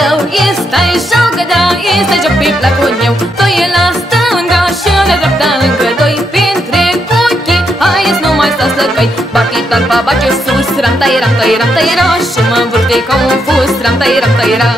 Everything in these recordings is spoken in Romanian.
tău Este joc, da, este joc pe placul meu Doi la stânga și la dreapta încă doi Printre ochii, hai nu mai stați lăcăi Bati talpa, bace sus, ram tai ram tai ram tai ra Și mă învârte ca un fus, ram tai ram tai ra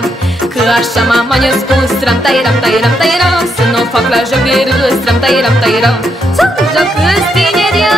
Că așa mama ne-a spus, ram tai ram tai ram tai ra Să nu fac la joc de râs, ram tai ram tai ra Să joc tineria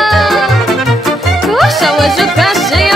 Că așa o juca și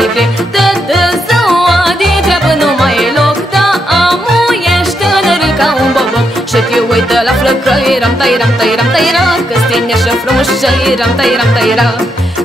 joci tu că n-ai vreme Dă, dă ziua de treabă nu mai e loc Da, amu ești tânăr ca un boboc Și te uită la flăcăi Ram, tai, ram, tai, ram, tai, ra Că-ți tine și frumos și ram, tai, ram, tai, ra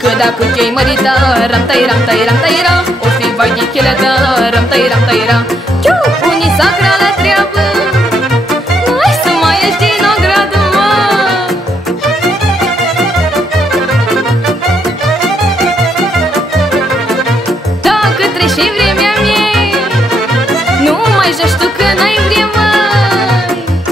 Că dacă te-ai mărita Ram, tai, ram, tai, ram, tai, ra O fi vai de chelea ta Ram, tai, ram, tai, ra Chiu, unii sacra la treabă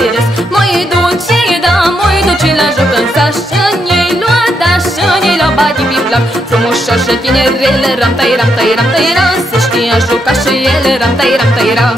am să fac de râs Măi duce, da, măi duce la joc în saș Și ne-ai luat așa, ne-ai luat bani pe plac Frumușa și tinerele, ram tai ram tai ram tai ra Să știa juca și ele, ram tai ram tai ra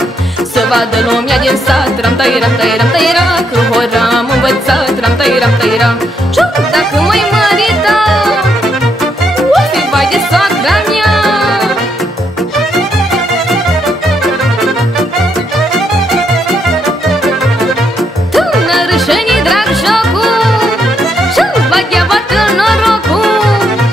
Să vadă lumea din sat, ram tai ram tai ram tai ra Că ori am învățat, ram tai ram tai ra Și dacă mai mă